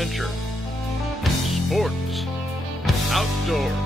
adventure, sports, outdoors.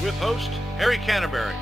With host Harry Canterbury.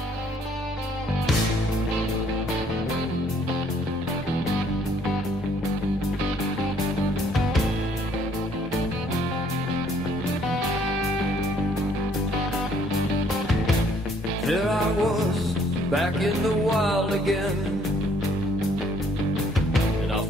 There I was, back in the wild again.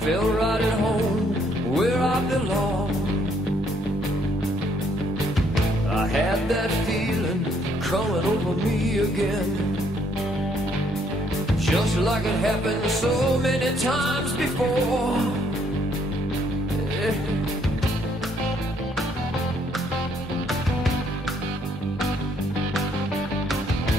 Felt right at home, where I belong. I had that feeling coming over me again. Just like it happened so many times before.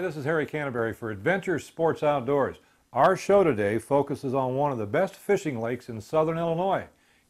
Hi, this is Harry Canterbury for Adventure Sports Outdoors. Our show today focuses on one of the best fishing lakes in southern Illinois,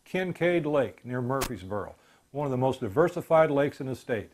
Kinkaid Lake near Murphysboro, one of the most diversified lakes in the state.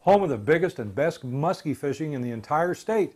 Home of the biggest and best muskie fishing in the entire state.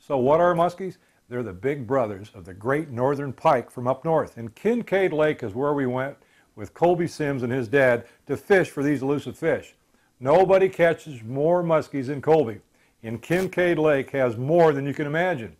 So what are muskies? They're the big brothers of the great northern pike from up north. And Kinkaid Lake is where we went with Colby Simms and his dad to fish for these elusive fish. Nobody catches more muskies than Colby. And Kinkaid Lake has more than you can imagine.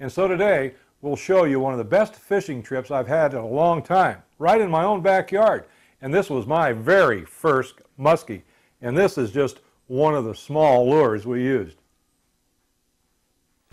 And so today, we'll show you one of the best fishing trips I've had in a long time, right in my own backyard. And this was my very first muskie. And this is just one of the small lures we used.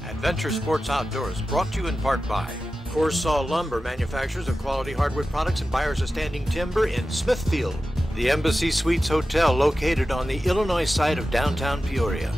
Adventure Sports Outdoors, brought to you in part by Corsaw Lumber, manufacturers of quality hardwood products and buyers of standing timber in Smithfield. The Embassy Suites Hotel, located on the Illinois side of downtown Peoria.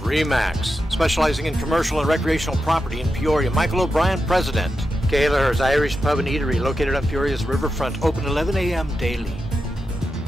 Remax, specializing in commercial and recreational property in Peoria. Michael O'Brien, president. Kelleher's Irish Pub and Eatery, located on Peoria's riverfront, open 11 a.m. daily.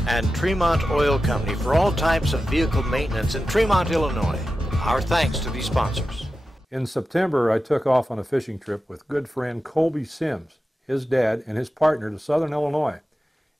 And Tremont Oil Company for all types of vehicle maintenance in Tremont, Illinois. Our thanks to these sponsors. In September, I took off on a fishing trip with good friend Colby Simms, his dad, and his partner to southern Illinois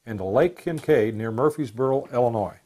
and to Lake Kinkaid near Murphysboro, Illinois.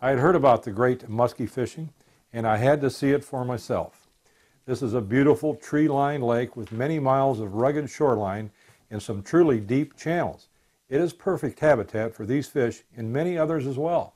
I had heard about the great muskie fishing, and I had to see it for myself. This is a beautiful tree-lined lake with many miles of rugged shoreline and some truly deep channels. It is perfect habitat for these fish and many others as well.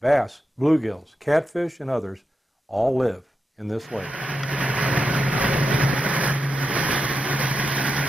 Bass, bluegills, catfish, and others all live in this lake.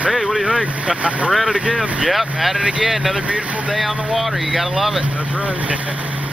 Hey, what do you think? We're at it again. Yep, at it again. Another beautiful day on the water. You gotta love it. That's right.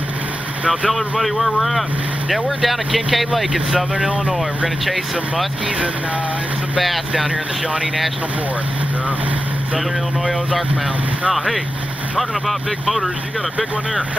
now tell everybody where we're at. Yeah, we're down at Kinkaid Lake in southern Illinois. We're gonna chase some muskies and, uh, and some bass down here in the Shawnee National Forest. Yeah. Southern Illinois Ozark Mountains. Now, hey, talking about big motors, you got a big one there.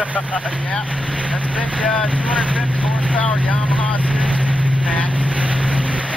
yeah, that's a big uh, 250 horsepower Yamaha Suzuki Max.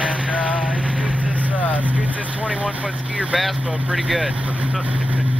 And uh, it scoots this, uh, scoots this 21 foot Skeeter bass boat pretty good.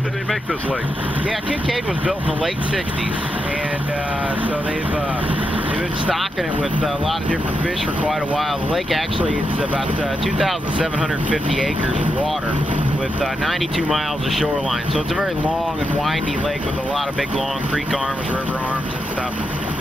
When did they make this lake? Yeah, Kinkaid was built in the late '60s, and uh, so they've uh, they've been stocking it with a lot of different fish for quite a while. The lake actually is about uh, 2,750 acres of water with uh, 92 miles of shoreline. So it's a very long and windy lake with a lot of big long creek arms, river arms, and stuff.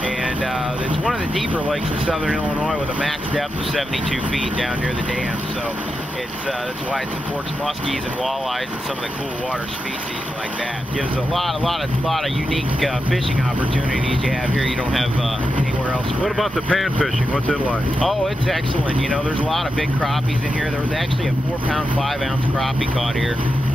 And uh, it's one of the deeper lakes in southern Illinois with a max depth of 72 feet down near the dam. So it's uh, that's why it supports muskies and walleyes and some of the cool water species like that. Gives a lot, a lot of, lot of unique uh, fishing opportunities you have here. You don't have uh, anywhere else. What about the pan fishing? What's it like? Oh, it's excellent. You know, there's a lot of big crappies in here. There was actually a four pound, five ounce crappie caught here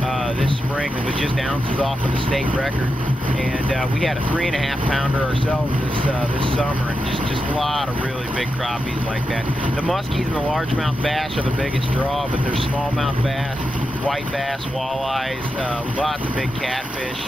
uh, this spring that was just ounces off of the state record. And uh, we had a three and a half pounder ourselves this uh, this summer, and just just a lot of really big crappies like that. The muskies and the largemouth bass are the biggest draw, but there's smallmouth bass, white bass, walleyes, uh, lots of big catfish,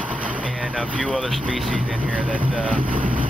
and a few other species in here that uh,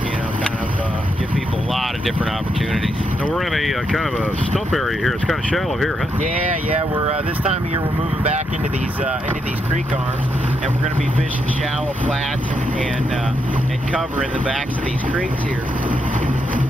you know kind of uh, give people a lot of different opportunities. Now we're in a uh, kind of a stump area here. It's kind of shallow here, huh? Yeah, yeah. We're uh, this time of year we're moving back into these uh, into these creek arms, and we're going to be fishing shallow flats and uh, and cover in the backs of these creeks here.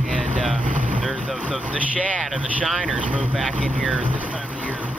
And uh, there's the, the the shad and the shiners move back in here this time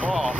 fall,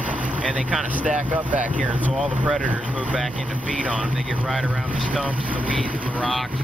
and they kind of stack up back here, and so all the predators move back in to feed on them. They get right around the stumps, the weeds, the rocks,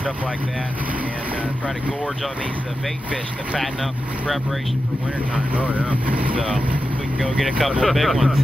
stuff like that, and uh, try to gorge on these uh, bait fish to fatten up in preparation for wintertime. Oh, yeah. So we can go get a couple of big ones.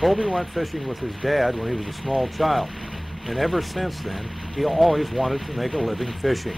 Colby went fishing with his dad when he was a small child, and ever since then, he always wanted to make a living fishing.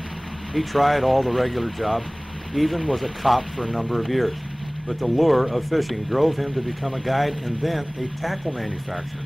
He tried all the regular jobs, even was a cop for a number of years. But the lure of fishing drove him to become a guide and then a tackle manufacturer.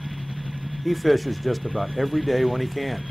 He fishes just about every day when he can.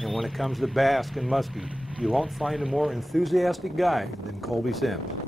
And when it comes to bass and muskie, you won't find a more enthusiastic guy than Colby Simms.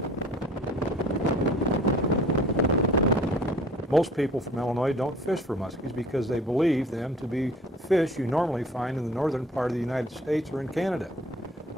Most people from Illinois don't fish for muskies because they believe them to be fish you normally find in the northern part of the United States or in Canada.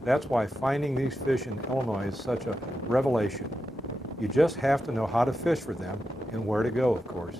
That's why finding these fish in Illinois is such a revelation. You just have to know how to fish for them and where to go, of course.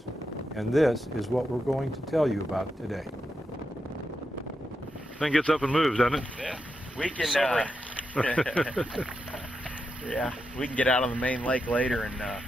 And this is what we're going to tell you about today. Thing gets up and moves, doesn't it? Yeah, we can. Uh, yeah, we can get out on the main lake later and. Uh,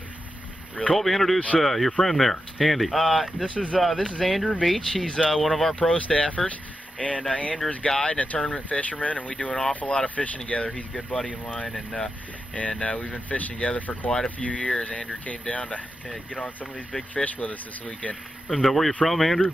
really Colby, introduce uh, your friend there, Andy. Uh, this is uh, this is Andrew Beach. He's uh, one of our pro staffers, and uh, Andrew's guide and a tournament fisherman, and we do an awful lot of fishing together. He's a good buddy of mine, and uh, and uh, we've been fishing together for quite a few years. Andrew came down to get on some of these big fish with us this weekend. And uh, where are you from, Andrew?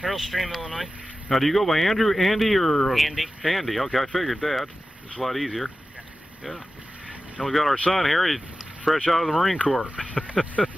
Carol Stream, Illinois. Now, do you go by Andrew, Andy, or Andy. Andy. Okay, I figured that. It's a lot easier. Yeah. And we've got our son here. He's fresh out of the Marine Corps.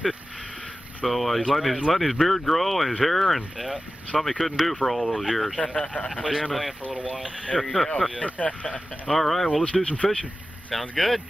so uh, he's That's letting his letting his beard grow and his hair, and Yeah, something he couldn't do for all those years. place Again, uh, playing for a little while. There you go. Yeah. all right. Well, let's do some fishing. Sounds good.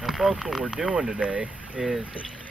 now, folks, what we're doing today is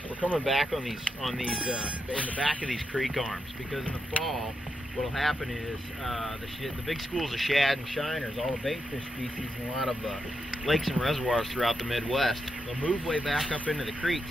we're coming back on these on these uh, in the back of these creek arms because in the fall, what'll happen is uh, the the big schools of shad and shiners, all the bait fish species, and a lot of uh, lakes and reservoirs throughout the Midwest, they'll move way back up into the creeks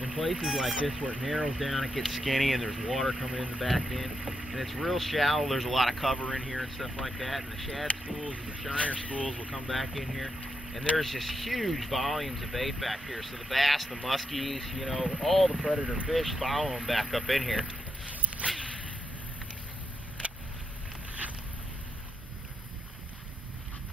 in places like this where it narrows down, it gets skinny, and there's water coming in the back end, and it's real shallow. There's a lot of cover in here and stuff like that. And the shad schools and the shiner schools will come back in here, and there's just huge volumes of bait back here. So the bass, the muskies, you know, all the predator fish follow them back up in here.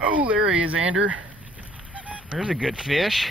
Oh, there he is, Andrew. There's a good fish.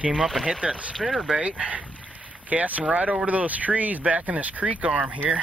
Came up and hit that spinner bait. Casting right over to those trees back in this creek arm here.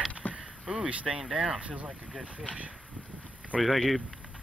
Ooh, he's staying down. Feels like a good fish. What do you think? You,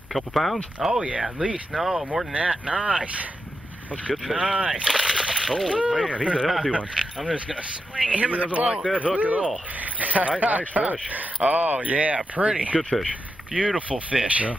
a couple pounds? Oh yeah, at least. No, more than that. Nice. That's a good fish. Nice. Oh man, he's a healthy one. I'm just gonna swing He him in the boat. doesn't like that hook at all. Nice, nice fish. Oh yeah, pretty. Good fish. Beautiful fish. Yeah.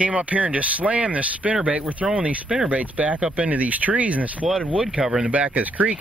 Came up here and just slammed this spinner bait. We're throwing these spinner baits back up into these trees and this flooded wood cover in the back of this creek.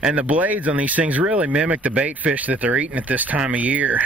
And the blades on these things really mimic the bait fish that they're eating at this time of year.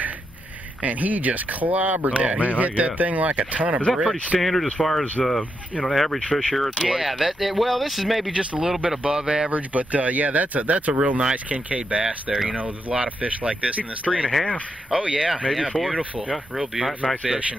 And he just clobbered Oh, that. man, he hit that thing like a ton of Is that bricks. pretty standard as far as uh, you know an average fish here at the lake? Yeah, well, this is maybe just a little bit above average, but uh, yeah, that's a that's a real nice Kinkaid bass there. You know, there's a lot of fish like this in this Three and a lake. half. Oh yeah, Maybe yeah, four? beautiful, Yeah. real beautiful nice fish.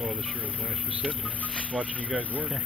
Well, this sure is nice just sitting watching you guys work.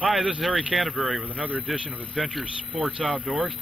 Hi, this is Harry Canterbury with another edition of Adventure Sports Outdoors.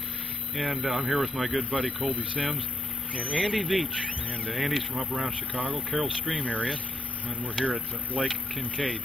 And uh, I'm here with my good buddy Colby Simms and Andy Veach. And uh, Andy's from up around Chicago, Carol Stream area. And we're here at uh, Lake Kinkaid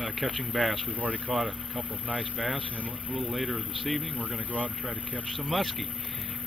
uh, catching bass. We've already caught a couple of nice bass. And a little later this evening, we're going to go out and try to catch some muskie.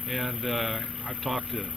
And uh, I've talked to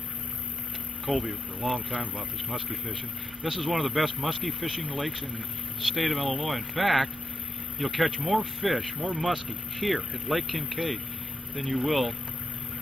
Colby for a long time about this muskie fishing. This is one of the best muskie fishing lakes in the state of Illinois. In fact, you'll catch more fish, more muskie here at Lake Kinkaid than you will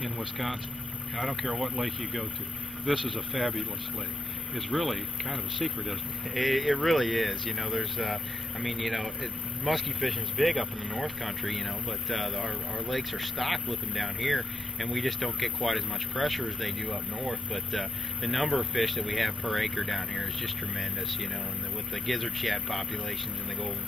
in Wisconsin. I don't care what lake you go to. This is a fabulous lake. It's really kind of a secret, isn't it? It, it really is. You know, there's, uh, I mean, you know, it, muskie fishing's big up in the North Country, you know, but uh, our, our lakes are stocked with them down here, and we just don't get quite as much pressure as they do up north. But uh, the number of fish that we have per acre down here is just tremendous, you know, and the, with the gizzard shad populations and the golden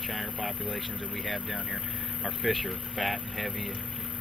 shiner populations that we have down here, our fish are fat and heavy and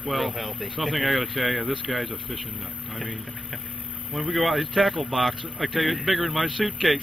Well, real healthy. something I got to tell you, this guy's a fishing nut. I mean, when we go out, his tackle box, I tell you, it's bigger than my suitcase.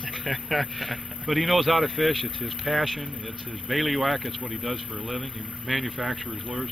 But he knows how to fish. It's his passion. It's his bailiwick. It's what he does for a living. He manufactures lures.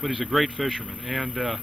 But he's a great fisherman. And uh,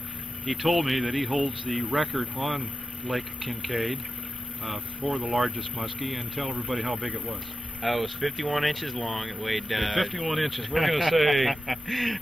he told me that he holds the record on Lake Kinkaid uh, for the largest muskie. And tell everybody how big it was. It was 51 inches long. It weighed uh, 51 inches. We're going to say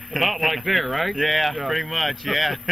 about like there, right? Yeah, Yeah. pretty much. Yeah.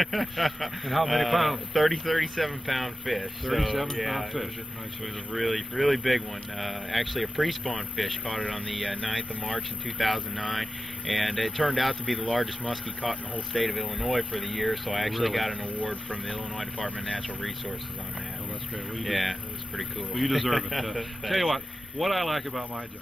And how many Uh, pounds? 30, 37 pound fish. So, 37 yeah, pound it was fish. a- Nice It was a really, really big one. Uh, actually, a pre-spawn fish caught it on the uh, 9th of March in 2009, and it turned out to be the largest muskie caught in the whole state of Illinois for the year. So I actually Really? got an award from the Illinois Department of Natural Resources on that. That's great. Well, yeah, it was pretty cool. Well, you deserve it. Uh, tell you what, what I like about my job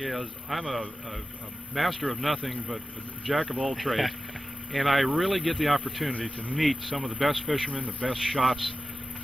is I'm a, a, a master of nothing but a jack of all trades, and I really get the opportunity to meet some of the best fishermen, the best shots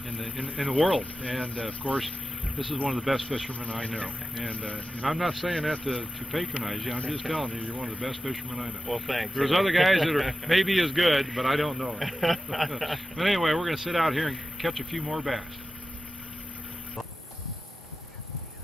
in the in, in the world, and uh, of course. This is one of the best fishermen I know, and uh, and I'm not saying that to, to patronize you. I'm just telling you, you're one of the best fishermen I know. Well, thanks. There's other guys that are maybe as good, but I don't know. but anyway, we're going to sit out here and catch a few more bass.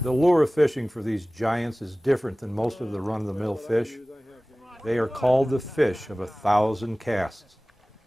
The lure of fishing for these giants is different than most of the run-of-the-mill fish. They are called the fish of a thousand casts.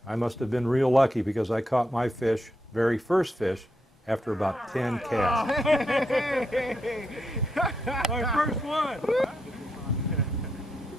I must have been real lucky because I caught my fish, very first fish, after about 10 casts. my first one!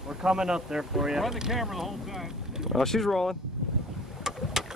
We're coming up there for you. Run the camera the whole time. Well, she's rolling.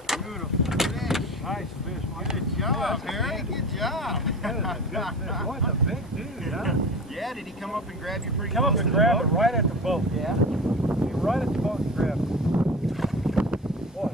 Beautiful fish. Nice fish. Good job, Harry. Good job. What a big dude, huh? Yeah, did he come up and grab you pretty Come up and grab it right at the boat. Yeah. You're right at the boat and grab it. Boy,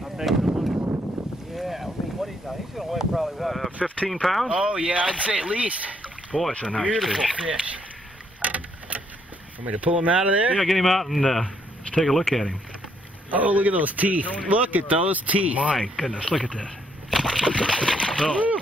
How big is the one? yeah, I mean, what he's He's going to weigh probably what? Uh, 15 pounds? Oh, yeah, I'd say at least. Boy, it's a nice Beautiful fish. fish. Want me to pull him out of there? Yeah, get him out and uh, let's take a look at him. Oh, look at those teeth. Look at those teeth. My goodness, look at this. Oh,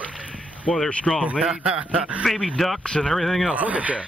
boy, they're strong. They eat, eat baby ducks and everything else. Look at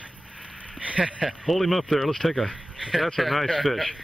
that. Hold him up there. Let's take a. That's a nice fish.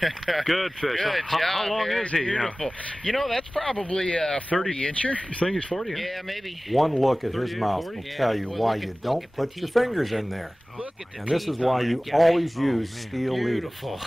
Good fish. Good how, job. how long Harry. is he now? Beautiful. You know, that's probably a 30 incher. You think he's 40? huh? Yeah, maybe. One look at his mouth 40? will Yeah, tell you boy, why look you don't put your fingers in there. Look at the And this is why you guy. always oh, use man. steel leaders. Beautiful.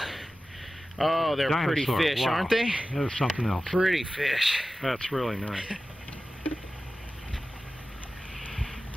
Oh, they're pretty fish, wow. aren't they? That's something else. Pretty fish. That's really nice.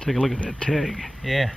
Take a look at that tag. Yeah.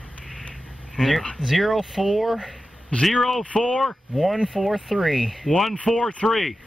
Yeah. Zero four Zero four one four three. one four three.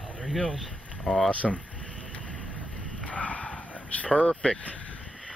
Oh, there he goes. Awesome. Perfect.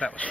That was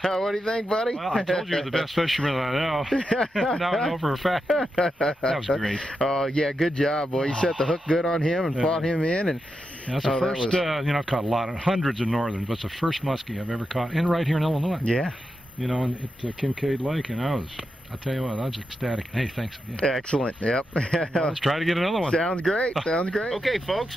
fun. what do you think, buddy? Well, I told you you're the best fisherman I know. now I know for a fact. That was great. Oh yeah, good job, boy. You set the hook good on him and Yeah. fought him in, and That's the Oh, that first, was- uh, you know, I've caught a lot of hundreds of northerns, but it's the first muskie I've ever caught, and right here in Illinois. yeah, you know, at uh, Kinkaid Lake, and I was, I tell you what, I was ecstatic. Hey, thanks again. Excellent. Yep. Let's try to get another one. Sounds great. Sounds great. Okay, folks.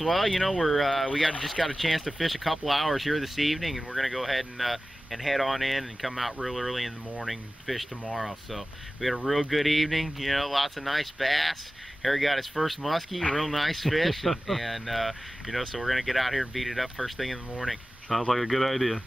Well, you know, we're uh, we got just got a chance to fish a couple hours here this evening, and we're gonna go ahead and uh, and head on in and come out real early in the morning, fish tomorrow. So we had a real good evening. You know, lots of nice bass. Harry got his first muskie, real nice fish, and, and uh, you know, so we're gonna get out here and beat it up first thing in the morning. Sounds like a good idea.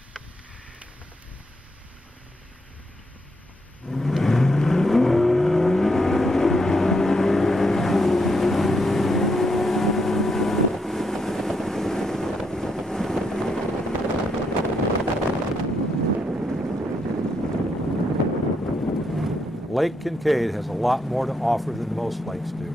Lake Kinkaid has a lot more to offer than most lakes do.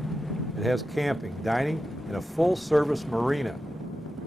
It has camping, dining, and a full-service marina.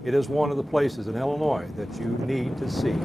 It is one of the places in Illinois that you need to see.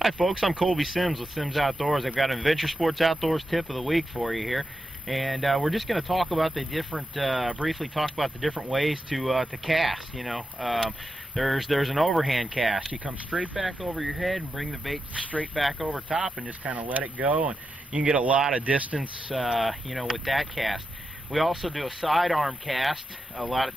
Hi folks, I'm Colby Simms with Simms Outdoors. I've got an Adventure Sports Outdoors tip of the week for you here. And uh, we're just going to talk about the different, uh, briefly talk about the different ways to uh, to cast. You know, um, there's there's an overhand cast. You come straight back over your head and bring the bait straight back over top and just kind of let it go, and you can get a lot of distance. Uh, you know, with that cast. We also do a sidearm cast a lot of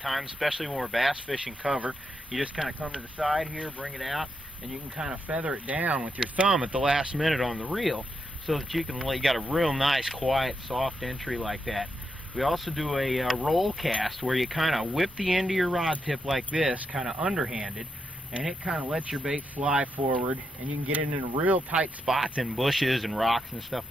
times, especially when we're bass fishing cover. You just kind of come to the side here, bring it out, and you can kind of feather it down with your thumb at the last minute on the reel so that you can you got a real nice quiet soft entry like that we also do a uh, roll cast where you kind of whip the end of your rod tip like this kind of underhanded and it kind of lets your bait fly forward and you can get it in real tight spots in bushes and rocks and stuff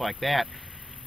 like that.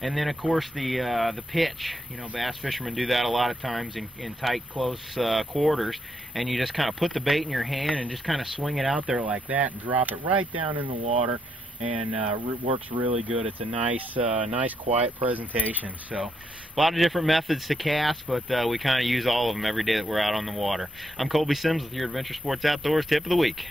And then of course the uh, the pitch. You know bass fishermen do that a lot of times in, in tight close uh, quarters and you just kind of put the bait in your hand and just kind of swing it out there like that and drop it right down in the water and uh, works really good. It's a nice, uh, nice quiet presentation. So a lot of different methods to cast, but uh, we kind of use all of them every day that we're out on the water. I'm Colby Simms with your Adventure Sports Outdoors Tip of the Week.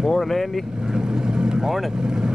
Morning, Andy. Morning.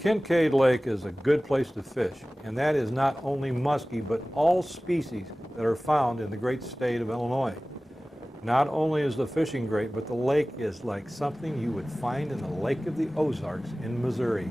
Kinkaid Lake is a good place to fish, and that is not only muskie, but all species that are found in the great state of Illinois. Not only is the fishing great, but the lake is like something you would find in the Lake of the Ozarks in Missouri.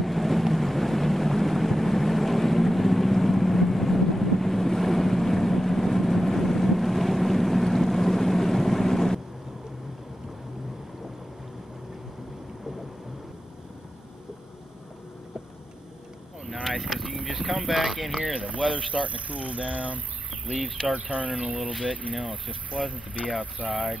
nice because you can just come back in here. The weather's starting to cool down. Leaves start turning a little bit. You know, it's just pleasant to be outside.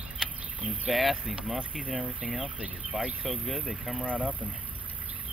These bass, these muskies and everything else, they just bite so good. They come right up and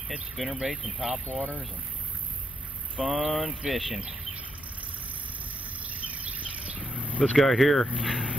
hit spinner baits and top waters and fun fishing. This guy here,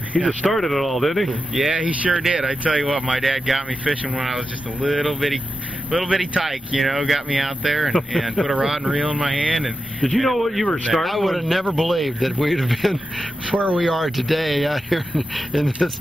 he just started it all, didn't he? Yeah, he sure did. I tell you what, my dad got me fishing when I was just a little bitty, little bitty tyke. You know, got me out there and, and put a rod and reel in my hand. And did you know what you were starting? I would have never believed that we'd have been where we are today out here in this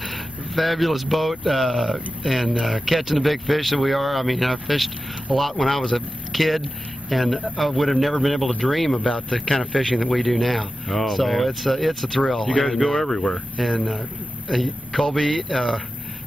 fabulous boat uh, and uh, catching the big fish that we are. I mean, I fished a lot when I was a kid and I would have never been able to dream about the kind of fishing that we do now. Oh, so man. it's a it's a thrill. You guys and, go uh, everywhere. And uh, Colby uh,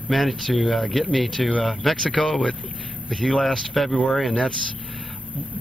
managed to uh, get me to uh, Mexico with with you last February, and that's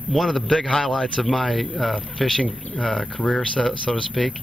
one of the big highlights of my uh, fishing uh, career, so, so to speak.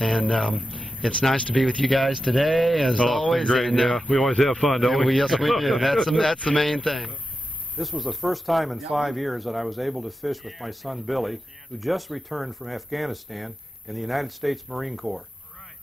And um, it's nice to be with you guys today, as Oh, always. great. and, uh, yeah, we always have fun, don't we? we- yes, we do. That's the, that's the main thing. This was the first time in five years that I was able to fish with my son Billy, who just returned from Afghanistan in the United States Marine Corps.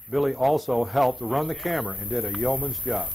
Billy also helped run the camera and did a yeoman's job.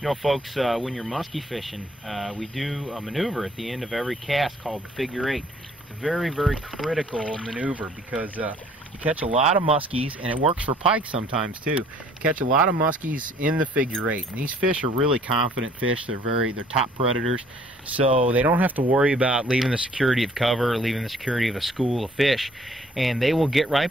You know, folks, uh, when you're muskie fishing, uh, we do a maneuver at the end of every cast called the figure eight. It's a very, very critical maneuver because uh, You catch a lot of muskies, and it works for pike sometimes too. Catch a lot of muskies in the figure eight, and these fish are really confident fish. They're very they're top predators, so they don't have to worry about leaving the security of cover, or leaving the security of a school of fish, and they will get right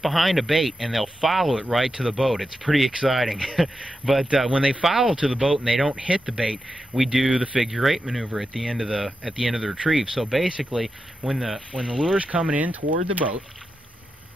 behind a bait and they'll follow it right to the boat. It's pretty exciting, but uh, when they follow to the boat and they don't hit the bait, we do the figure eight maneuver at the end of the at the end of the retrieve. So basically, when the when the lure's coming in toward the boat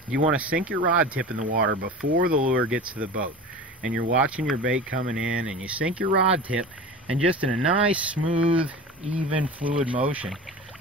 you want to sink your rod tip in the water before the lure gets to the boat. And you're watching your bait coming in and you sink your rod tip and just in a nice, smooth, even, fluid motion,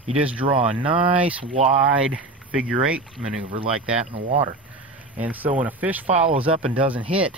you just draw a nice, wide figure eight maneuver like that in the water. And so when a fish follows up and doesn't hit,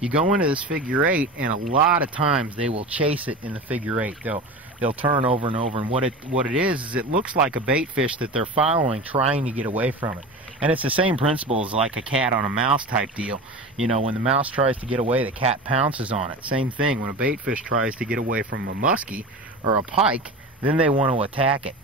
you go into this figure eight and a lot of times they will chase it in the figure eight. They'll they'll turn over and over and what it what it is is it looks like a bait fish that they're following trying to get away from it and it's the same principle as like a cat on a mouse type deal. You know, when the mouse tries to get away, the cat pounces on it. Same thing, when a bait fish tries to get away from a muskie or a pike, then they want to attack it.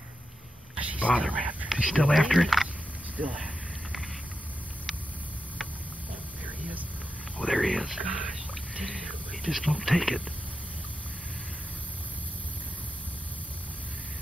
She's Bother me. He's still after it? Still after it. Oh, there he is. Oh, there he is. Gosh, he just won't take it.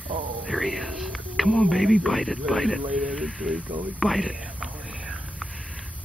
Oh. There he is. Come on, baby, bite it, bite it. Bite it.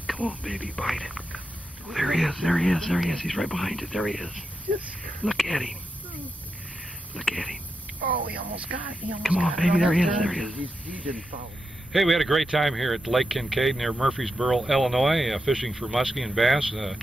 Come on, baby, bite it. Oh, there he is, there he is, there he is. He's right behind it. There he is. Look at him. Look at him. Oh, he almost got it. Almost Come on, baby, there he is, there he is. He didn't follow. Hey, we had a great time here at Lake Kinkaid near Murphysboro, Illinois, uh, fishing for muskie and bass. Uh,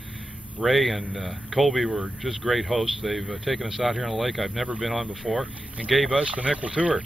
Ray and uh, Colby were just great hosts. They've uh, taken us out here on the lake I've never been on before and gave us the nickel tour.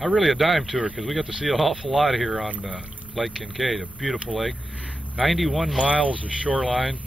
I really a dime tour because we got to see an awful lot here on uh, Lake Kinkaid, a beautiful lake. 91 miles of shoreline,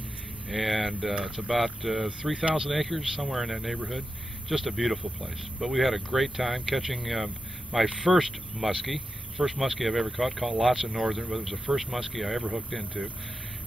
and uh, it's about uh, 3,000 acres, somewhere in that neighborhood. Just a beautiful place. But we had a great time catching um, my first muskie, first muskie I've ever caught, caught lots of northern, but it was the first muskie I ever hooked into.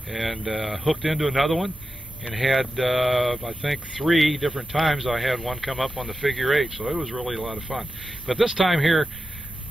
And uh, hooked into another one, and had uh, I think three different times I had one come up on the figure eight, so it was really a lot of fun. But this time here,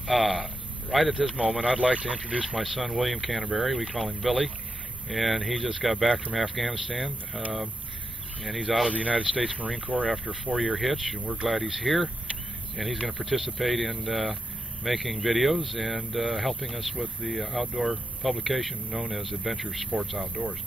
uh, right at this moment, I'd like to introduce my son William Canterbury. We call him Billy, and he just got back from Afghanistan, uh, and he's out of the United States Marine Corps after a four-year hitch, and we're glad he's here, and he's going to participate in. Uh, making videos and uh, helping us with the outdoor publication known as Adventure Sports Outdoors.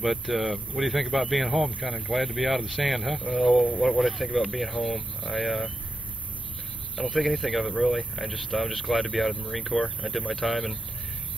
But uh, what do you think about being home? Kind of glad to be out of the sand, huh? Oh, what, what I think about being home, I uh, I don't think anything of it really. I just I'm just glad to be out of the Marine Corps. I did my time, and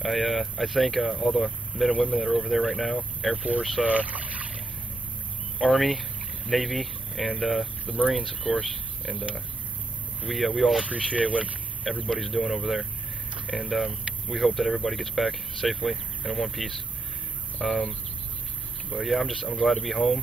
I uh, I thank uh, all the men and women that are over there right now, Air Force, uh, Army, Navy, and uh, the Marines, of course. And uh, we uh, we all appreciate what everybody's doing over there, and um, we hope that everybody gets back safely and in one piece. Um, but yeah, I'm just I'm glad to be home,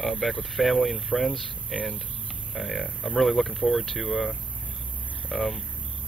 uh, back with the family and friends, and I, uh, I'm really looking forward to uh, um,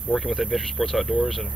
working with Adventure Sports Outdoors and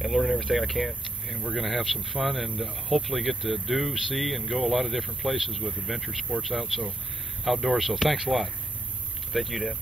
and learning everything I can. And we're going to have some fun and uh, hopefully get to do, see, and go a lot of different places with Adventure Sports Out so Outdoors. So thanks a lot. Thank you, Dan.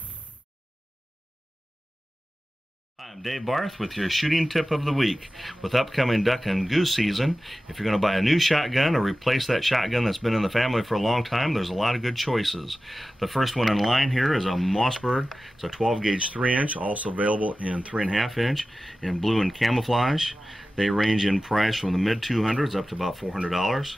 I'm Dave Barth with your shooting tip of the week. With upcoming duck and goose season, if you're going to buy a new shotgun or replace that shotgun that's been in the family for a long time, there's a lot of good choices. The first one in line here is a Mossberg. It's a 12 gauge 3 inch, also available in 3.5 inch in blue and camouflage. They range in price from the mid 200s up to about $400.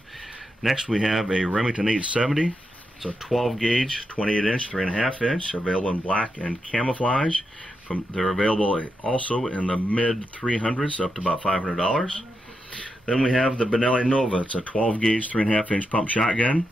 Next we have a Remington 870. It's a 12 gauge, 28 inch, 3.5 inch, available in black and camouflage. From, they're available also in the mid 300s up to about $500. Then we have the Benelli Nova. It's a 12 gauge, 3.5 inch pump shotgun.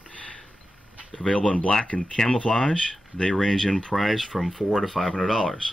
Available in black and camouflage. They range in price from 4 to $500.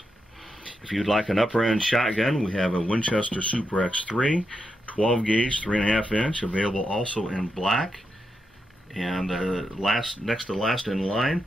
If you'd like an upper end shotgun, we have a Winchester Super X3, 12 gauge, 3.5 inch, available also in black. And uh, last, next to last in line,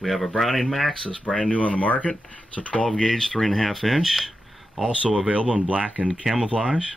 we have a Browning Maxus, brand new on the market. It's a 12 gauge, 3.5 inch, also available in black and camouflage.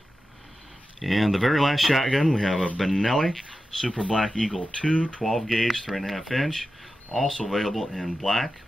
And the very last shotgun, we have a Benelli Super Black Eagle 2, 12 gauge, 3.5 inch, also available in black.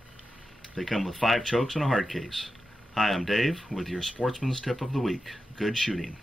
They come with five chokes and a hard case. Hi, I'm Dave with your Sportsman's Tip of the Week. Good shooting.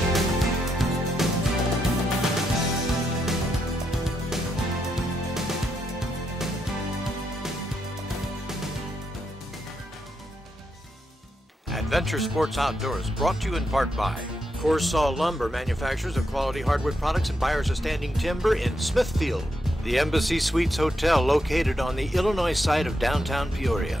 Adventure Sports Outdoors, brought to you in part by Corsaw Lumber, manufacturers of quality hardwood products and buyers of standing timber in Smithfield. The Embassy Suites Hotel, located on the Illinois side of downtown Peoria.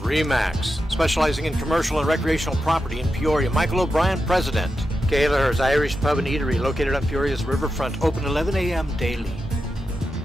Remax, specializing in commercial and recreational property in Peoria. Michael O'Brien, president. Kelleher's Irish Pub and Eatery, located on Peoria's riverfront, open 11 a.m. daily.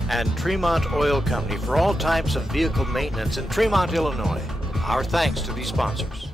And Tremont Oil Company for all types of vehicle maintenance in Tremont, Illinois. Our thanks to these sponsors.